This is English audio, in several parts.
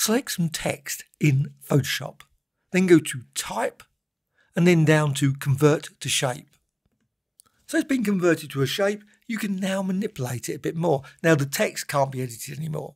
select some text in Photoshop, then go to Type, and then down to Convert to Shape. So it's been converted to a shape, you can now manipulate it a bit more. Now the text can't be edited anymore.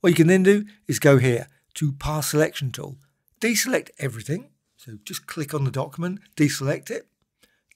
What you can then do is go here to Path Selection Tool, deselect everything, so just click on the document, deselect it,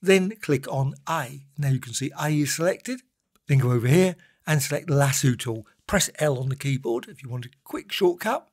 then click on A. Now you can see A is selected, then go over here and select the lasso tool. Press L on the keyboard if you want a quick shortcut,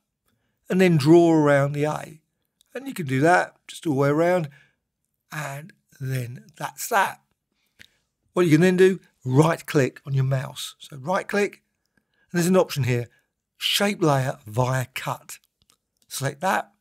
and then draw around the A. And you can do that just all the way around, and then that's that. What you can then do, right click on your mouse. So right click, and there's an option here, shape layer via cut. Select that,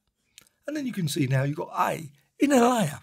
and then you can see now you've got A in a layer.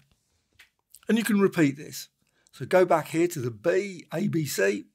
And you can repeat this. So go back here to the B, ABC.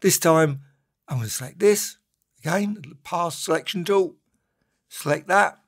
This time I'm going to select this. Again, the path selection tool. Select that.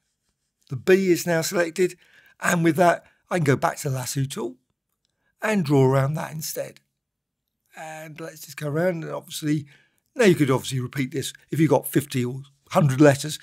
The B is now selected. And with that, I can go back to the lasso tool and draw around that instead. And let's just go around and obviously, now you could obviously repeat this if you've got 50 or 100 letters.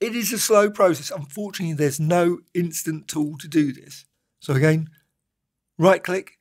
It is a slow process. Unfortunately, there's no instant tool to do this. So again, right click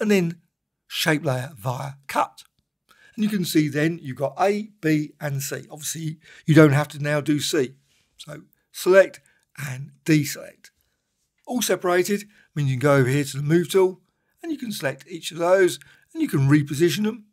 and then shape layer via cut. And you can see then you've got A, B and C. Obviously, you don't have to now do C. So select and deselect. All separated means you can go over here to the move tool and you can select each of those and you can reposition them.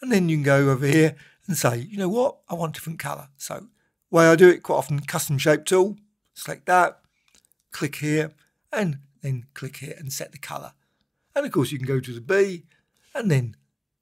And then you can go over here and say, you know what, I want different colour. So way I do it quite often, custom shape tool, select that, click here and then click here and set the colour. And of course you can go to the B and then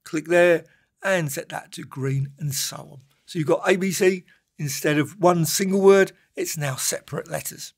click there and set that to green and so on. So you've got ABC instead of one single word, it's now separate letters.